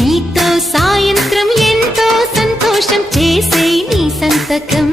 నీతో సాయంత్రం ఎంతో సంతోషం చేసే నీ సంతకం.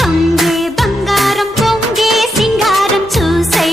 కొంగే బంగారం పొంగే సింగారం చూసే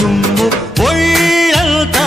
గుమ్ము ఒళ్ళంతా.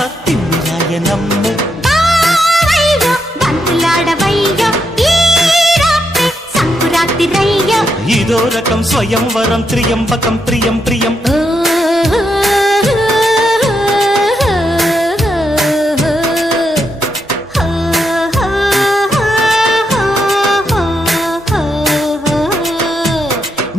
ఇదో రకం స్వయంవరం త్రియంబకం ప్రియం ప్రియం ఓ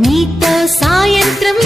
నీతో సాయంత్రం